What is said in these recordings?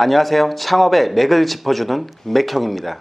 안녕하세요. 창업의 맥을 짚어주는 맥형입니다.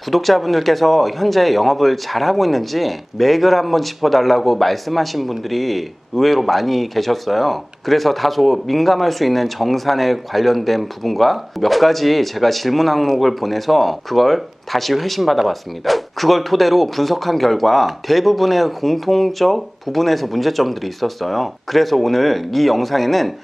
구독자분들께서 현재 영업을 잘하고 있는지 맥을 한번 짚어달라고 말씀하신 분들이 의외로 많이 계셨어요. 그래서 다소 민감할 수 있는 정산에 관련된 부분과 몇 가지 제가 질문 항목을 보내서 그걸 다시 회신받아 봤습니다. 그걸 토대로 분석한 결과 대부분의 공통적 부분에서 문제점들이 있었어요. 그래서 오늘 이 영상에는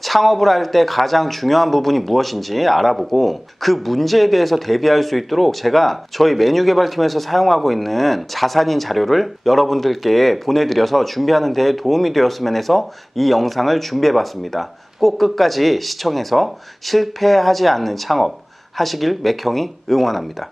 창업을 할 때 가장 중요한 부분이 무엇인지 알아보고 그 문제에 대해서 대비할 수 있도록 제가 저희 메뉴 개발팀에서 사용하고 있는 자산인 자료를 여러분들께 보내드려서 준비하는 데 도움이 되었으면 해서 이 영상을 준비해 봤습니다. 꼭 끝까지 시청해서 실패하지 않는 창업 하시길 맥형이 응원합니다.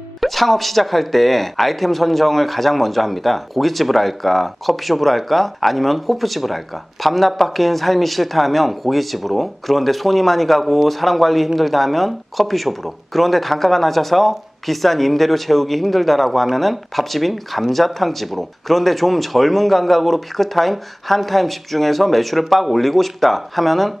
창업 시작할 때 아이템 선정을 가장 먼저 합니다. 고깃집을 할까, 커피숍을 할까, 아니면 호프집을 할까. 밤낮 바뀐 삶이 싫다 하면 고깃집으로, 그런데 손이 많이 가고 사람 관리 힘들다 하면 커피숍으로. 그런데 단가가 낮아서 비싼 임대료 채우기 힘들다라고 하면은 밥집인 감자탕 집으로. 그런데 좀 젊은 감각으로 피크타임 한 타임 집중해서 매출을 빡 올리고 싶다 하면은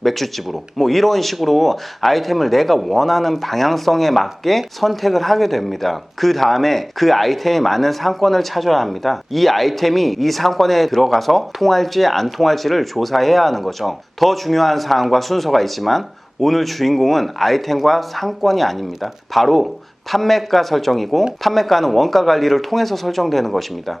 맥주집으로. 뭐 이런 식으로 아이템을 내가 원하는 방향성에 맞게 선택을 하게 됩니다. 그 다음에 그 아이템이 맞는 상권을 찾아야 합니다. 이 아이템이 이 상권에 들어가서 통할지 안 통할지를 조사해야 하는 거죠. 더 중요한 사항과 순서가 있지만 오늘 주인공은 아이템과 상권이 아닙니다. 바로 판매가 설정이고 판매가는 원가 관리를 통해서 설정되는 것입니다.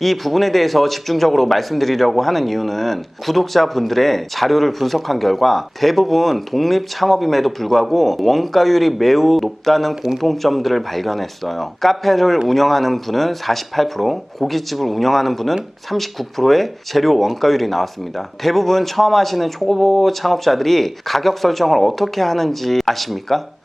이 부분에 대해서 집중적으로 말씀드리려고 하는 이유는 구독자분들의 자료를 분석한 결과 대부분 독립 창업임에도 불구하고 원가율이 매우 높다는 공통점들을 발견했어요. 카페를 운영하는 분은 48%, 고깃집을 운영하는 분은 39%의 재료 원가율이 나왔습니다. 대부분 처음 하시는 초보 창업자들이 가격 설정을 어떻게 하는지 아십니까?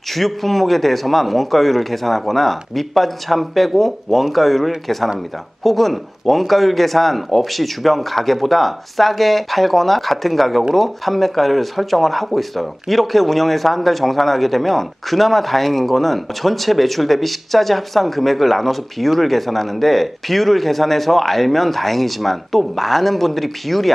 주요 품목에 대해서만 원가율을 계산하거나 밑반찬 빼고 원가율을 계산합니다. 혹은 원가율 계산 없이 주변 가게보다 싸게 팔거나 같은 가격으로 판매가를 설정을 하고 있어요. 이렇게 운영해서 한 달 정산하게 되면 그나마 다행인 거는 전체 매출 대비 식자재 합산 금액을 나눠서 비율을 계산하는데 비율을 계산해서 알면 다행이지만 또 많은 분들이 비율이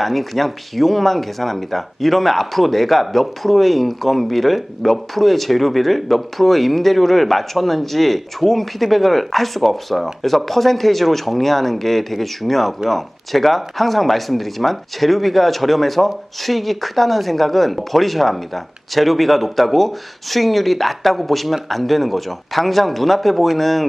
아닌 그냥 비용만 계산합니다. 이러면 앞으로 내가 몇 프로의 인건비를 몇 프로의 재료비를 몇 프로의 임대료를 맞췄는지 좋은 피드백을 할 수가 없어요. 그래서 퍼센테이지로 정리하는 게 되게 중요하고요. 제가 항상 말씀드리지만 재료비가 저렴해서 수익이 크다는 생각은 버리셔야 합니다. 재료비가 높다고 수익률이 낮다고 보시면 안 되는 거죠. 당장 눈앞에 보이는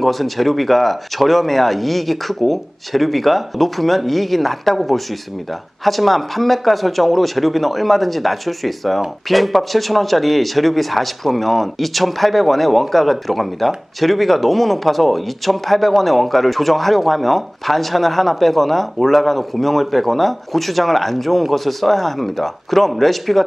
것은 재료비가 저렴해야 이익이 크고 재료비가 높으면 이익이 낮다고 볼 수 있습니다. 하지만 판매가 설정으로 재료비는 얼마든지 낮출 수 있어요. 비빔밥 7,000원짜리 재료비 40%면 2,800원의 원가가 들어갑니다. 재료비가 너무 높아서 2,800원의 원가를 조정하려고 하면 반찬을 하나 빼거나 올라가는 고명을 빼거나 고추장을 안 좋은 것을 써야 합니다. 그럼 레시피가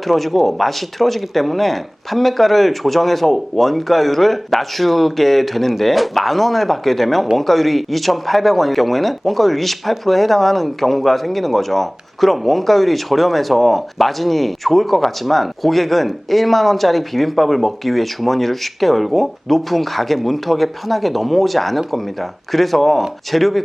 틀어지고 맛이 틀어지기 때문에 판매가를 조정해서 원가율을 낮추게 되는데 만 원을 받게 되면 원가율이 2,800원일 경우에는 원가율 28%에 해당하는 경우가 생기는 거죠. 그럼 원가율이 저렴해서 마진이 좋을 것 같지만 고객은 1만 원짜리 비빔밥을 먹기 위해 주머니를 쉽게 열고 높은 가게 문턱에 편하게 넘어오지 않을 겁니다. 그래서 재료비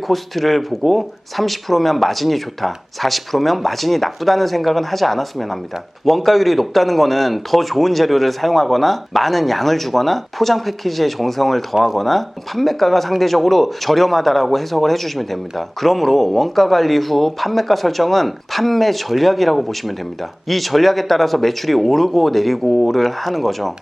코스트를 보고 30%면 마진이 좋다, 40%면 마진이 나쁘다는 생각은 하지 않았으면 합니다. 원가율이 높다는 거는 더 좋은 재료를 사용하거나 많은 양을 주거나 포장 패키지의 정성을 더하거나 판매가가 상대적으로 저렴하다라고 해석을 해주시면 됩니다. 그러므로 원가 관리 후 판매가 설정은 판매 전략이라고 보시면 됩니다. 이 전략에 따라서 매출이 오르고 내리고를 하는 거죠.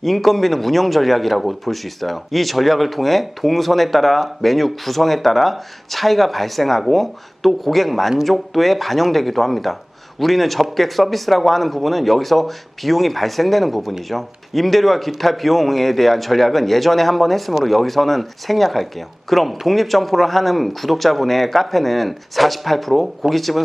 인건비는 운영 전략이라고 볼 수 있어요. 이 전략을 통해 동선에 따라 메뉴 구성에 따라 차이가 발생하고 또 고객 만족도에 반영되기도 합니다. 우리는 접객 서비스라고 하는 부분은 여기서 비용이 발생되는 부분이죠. 임대료와 기타 비용에 대한 전략은 예전에 한번 했으므로 여기서는 생략할게요. 그럼 독립 점포를 하는 구독자분의 카페는 48%, 고깃집은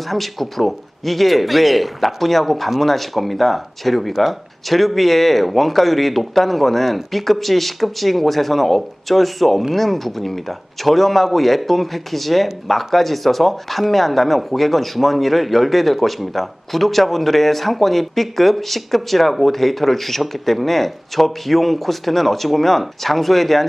39%. 이게 왜 나쁘냐고 반문하실 겁니다. 재료비가. 재료비의 원가율이 높다는 것은 B급지, C급지인 곳에서는 어쩔 수 없는 부분입니다. 저렴하고 예쁜 패키지에 맛까지 있어서 판매한다면 고객은 주머니를 열게 될 것입니다. 구독자분들의 상권이 B급, C급지라고 데이터를 주셨기 때문에 저 비용 코스트는 어찌 보면 장소에 대한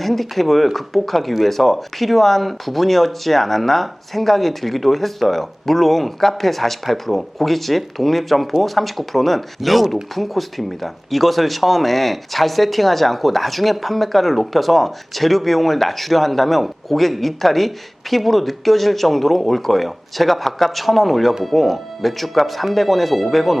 핸디캡을 극복하기 위해서 필요한 부분이었지 않았나 생각이 들기도 했어요. 물론 카페 48%, 고깃집, 독립점포 39%는 매우 높은 코스트입니다. 이것을 처음에 잘 세팅하지 않고 나중에 판매가를 높여서 재료 비용을 낮추려 한다면 고객 이탈이 피부로 느껴질 정도로 올 거예요. 제가 밥값 1000원 올려보고 맥주값 300원에서 500원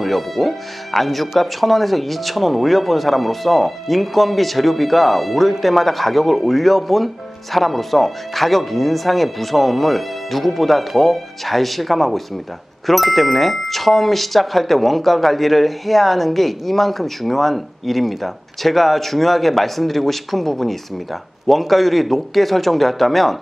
올려보고 안주값 1000원에서 2000원 올려본 사람으로서 인건비 재료비가 오를 때마다 가격을 올려본 사람으로서 가격 인상의 무서움을 누구보다 더 잘 실감하고 있습니다. 그렇기 때문에 처음 시작할 때 원가 관리를 해야 하는 게 이만큼 중요한 일입니다. 제가 중요하게 말씀드리고 싶은 부분이 있습니다. 원가율이 높게 설정되었다면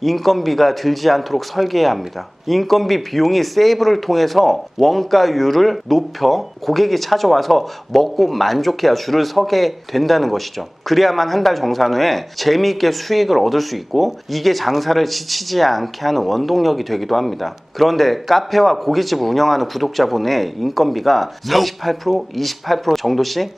인건비가 들지 않도록 설계해야 합니다. 인건비 비용이 세이브를 통해서 원가율을 높여 고객이 찾아와서 먹고 만족해야 줄을 서게 된다는 것이죠. 그래야만 한 달 정산 후에 재미있게 수익을 얻을 수 있고 이게 장사를 지치지 않게 하는 원동력이 되기도 합니다. 그런데 카페와 고깃집을 운영하는 구독자분의 인건비가 38%, 28% 정도씩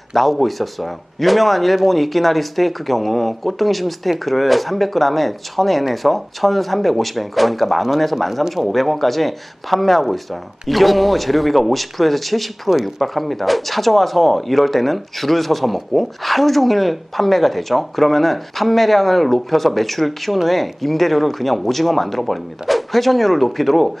나오고 있었어요. 유명한 일본 이끼나리 스테이크 경우 꽃등심 스테이크를 300g에 1000엔에서 1350엔 그러니까 만원에서 13,500원까지 판매하고 있어요. 이 경우 재료비가 50%에서 70%에 육박합니다. 찾아와서 이럴 때는 줄을 서서 먹고 하루 종일 판매가 되죠. 그러면은 판매량을 높여서 매출을 키운 후에 임대료를 그냥 오징어 만들어 버립니다. 회전율을 높이도록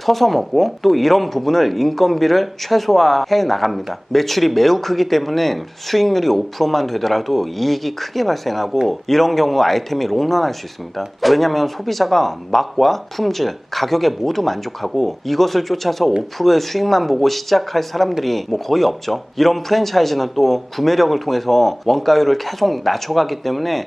서서 먹고 또 이런 부분을 인건비를 최소화해 나갑니다. 매출이 매우 크기 때문에 수익률이 5%만 되더라도 이익이 크게 발생하고 이런 경우 아이템이 롱런할 수 있습니다. 왜냐하면 소비자가 맛과 품질, 가격에 모두 만족하고 이것을 쫓아서 5%의 수익만 보고 시작할 사람들이 뭐 거의 없죠. 이런 프랜차이즈는 또 구매력을 통해서 원가율을 계속 낮춰가기 때문에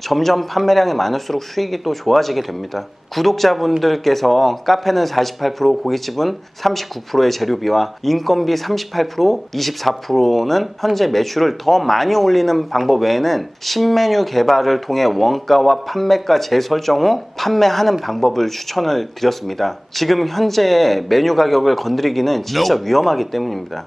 점점 판매량이 많을수록 수익이 또 좋아지게 됩니다. 구독자분들께서 카페는 48%, 고깃집은 39%의 재료비와 인건비 38%, 24%는 현재 매출을 더 많이 올리는 방법 외에는 신메뉴 개발을 통해 원가와 판매가 재설정 후 판매하는 방법을 추천을 드렸습니다. 지금 현재 메뉴 가격을 건드리기는 진짜 위험하기 때문입니다.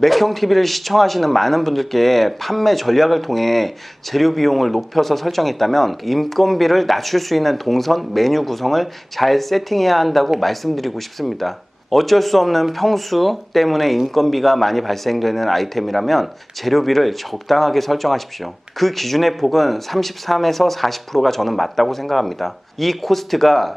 맥형 TV를 시청하시는 많은 분들께 판매 전략을 통해 재료 비용을 높여서 설정했다면 인건비를 낮출 수 있는 동선 메뉴 구성을 잘 세팅해야 한다고 말씀드리고 싶습니다. 어쩔 수 없는 평수 때문에 인건비가 많이 발생되는 아이템이라면 재료비를 적당하게 설정하십시오. 그 기준의 폭은 33에서 40%가 저는 맞다고 생각합니다. 이 코스트가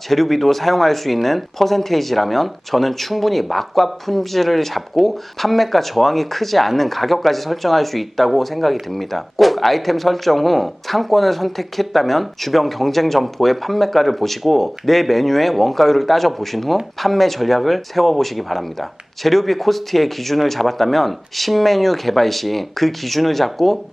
재료비도 사용할 수 있는 퍼센테이지라면 저는 충분히 맛과 품질을 잡고 판매가 저항이 크지 않는 가격까지 설정할 수 있다고 생각이 듭니다. 꼭 아이템 설정 후 상권을 선택했다면 주변 경쟁 점포의 판매가를 보시고 내 메뉴의 원가율을 따져 보신 후 판매 전략을 세워 보시기 바랍니다. 재료비 코스트의 기준을 잡았다면 신메뉴 개발 시 그 기준을 잡고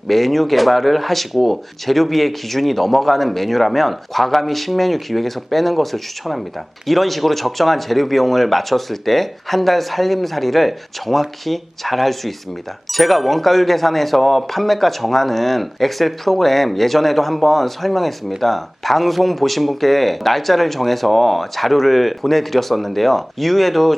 메뉴 개발을 하시고 재료비의 기준이 넘어가는 메뉴라면 과감히 신메뉴 기획에서 빼는 것을 추천합니다. 이런 식으로 적정한 재료 비용을 맞췄을 때 한 달 살림살이를 정확히 잘 할 수 있습니다. 제가 원가율 계산에서 판매가 정하는 엑셀 프로그램 예전에도 한번 설명했습니다. 방송 보신 분께 날짜를 정해서 자료를 보내드렸었는데요. 이후에도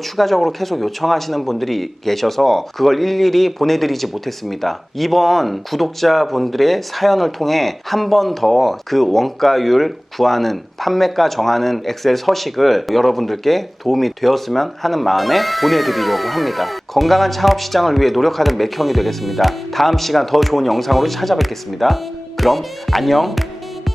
추가적으로 계속 요청하시는 분들이 계셔서 그걸 일일이 보내드리지 못했습니다. 이번 구독자분들의 사연을 통해 한 번 더 그 원가율 구하는 판매가 정하는 엑셀 서식을 여러분들께 도움이 되었으면 하는 마음에 보내드리려고 합니다. 건강한 창업 시장을 위해 노력하는 맥형이 되겠습니다. 다음 시간 더 좋은 영상으로 찾아뵙겠습니다. 그럼 안녕.